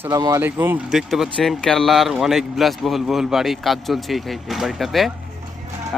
আসসালামু আলাইকুম। দেখতে পাচ্ছেন কেরালার অনেক বিলাসবহুল বহুল বহুল বাড়ি, কাজ চলছে এই বাড়িটাতে।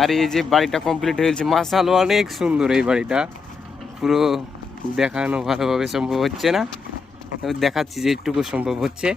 আর এই যে বাড়িটা কমপ্লিট হয়েছে মাসাল অনেক সুন্দর এই বাড়িটা। পুরো দেখানো ভালোভাবে সম্ভব হচ্ছে না। দেখাচ্ছি যে একটুকু সম্ভব হচ্ছে।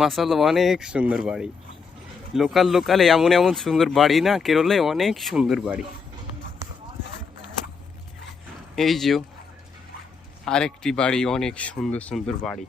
মাসাল অনেক সুন্দর বাড়ি। লোকাল লোকালে এমন এমন সুন্দর বাড়ি না, কেরলে অনেক সুন্দর বাড়ি। এই যে আরেকটি বাড়ি, অনেক সুন্দর সুন্দর বাড়ি।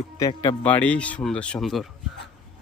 প্রত্যেকটা বাড়ি সুন্দর সুন্দর,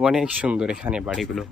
অনেক সুন্দর এখানে বাড়িগুলো।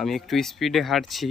আমি একটু স্পিডে হাঁটছি।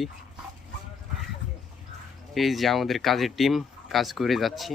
এই যে আমাদের কাজের টিম কাজ করে যাচ্ছি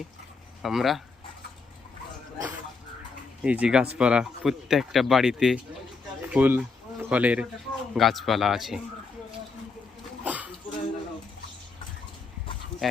আমরা। এই যে গাছপালা, প্রত্যেকটা বাড়িতে ফুল, ফলের গাছপালা আছে।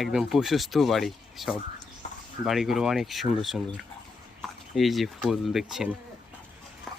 একদম প্রশস্ত বাড়ি সব। বাড়িগুলো অনেক সুন্দর সুন্দর। এই যে ফুল দেখছেন,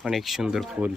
অনেক সুন্দর ফুল।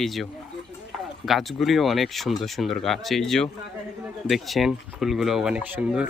এই যে গাছগুলিও অনেক সুন্দর সুন্দর গাছ। এই যে দেখছেন, ফুলগুলো অনেক সুন্দর।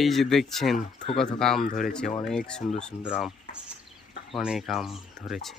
এই যে দেখছেন, থোকা থোকা আম ধরেছে, অনেক সুন্দর সুন্দর আম। অনেক আম ধরেছে।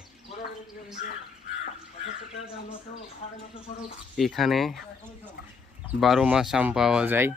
এখানে বারো মাস আম পাওয়া যায়।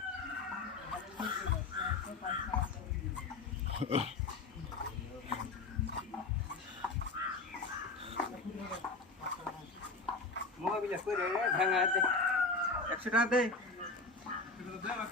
একশো টাকা দে।